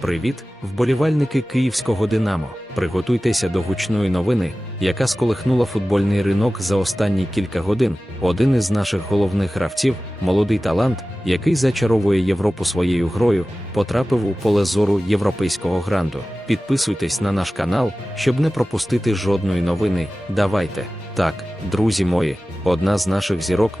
Привіт, вболівальники київського Динамо. Приготуйтеся до гучної новини, яка сколихнула футбольний ринок за останні кілька годин. Один із наших головних гравців, молодий талант, який зачаровує Європу своєю грою, потрапив у поле зору європейського гранду. Підписуйтесь на наш канал, щоб не пропустити жодної новини. Давайте. Так, друзі мої, одна з наших зірок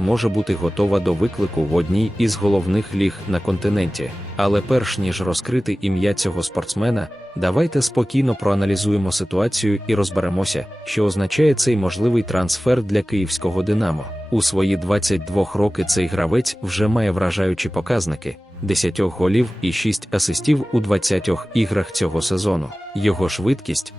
може бути готова до виклику в одній із головних ліг на континенті. Але перш ніж розкрити ім'я цього спортсмена, давайте спокійно проаналізуємо ситуацію і розберемося, що означає цей можливий трансфер для київського Динамо. У свої 22 роки цей гравець вже має вражаючі показники. 10 голів і 6 асистів у 20 іграх цього сезону. Його швидкість,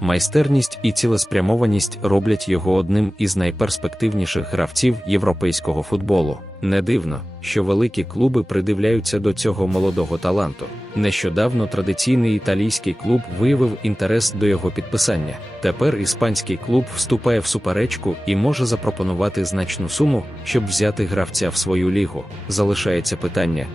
майстерність і цілеспрямованість роблять його одним із найперспективніших гравців європейського футболу. Не дивно, що великі клуби придивляються до цього молодого таланту. Нещодавно традиційний італійський клуб виявив інтерес до його підписання. Тепер іспанський клуб вступає в суперечку і може запропонувати значну суму, щоб взяти гравця в свою лігу. Залишається питання,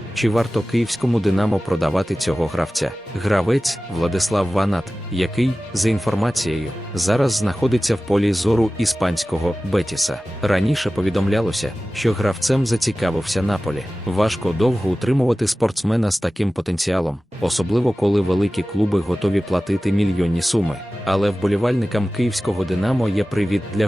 чи варто київському Динамо продавати цього гравця. Гравець Владислав Ванат, який, за інформацією, зараз знаходиться в полі зору іспанського Бетіса. Раніше повідомлялося, що гравцем зацікавився Наполі. Важко довго утримувати спортсмена з таким потенціалом, особливо коли великі клуби готові платити мільйонні суми. Але вболівальникам київського Динамо є привід для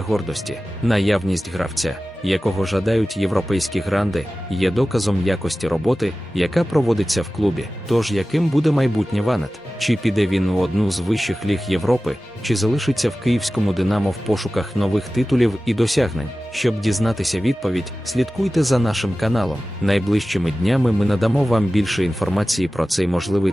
гордості. Наявність гравця, якого жадають європейські гранди, є доказом якості роботи, яка проводиться в клубі. Тож яким буде майбутнє Ванет? Чи піде він у одну з вищих ліг Європи, чи залишиться в київському Динамо в пошуках нових титулів і досягнень? Щоб дізнатися відповідь, слідкуйте за нашим каналом. Найближчими днями ми надамо вам більше інформації про цей можливий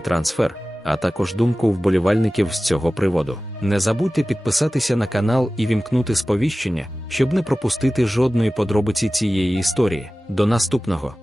трансфер, а також думку вболівальників з цього приводу. Не забудьте підписатися на канал і вімкнути сповіщення, щоб не пропустити жодної подробиці цієї історії. До наступного!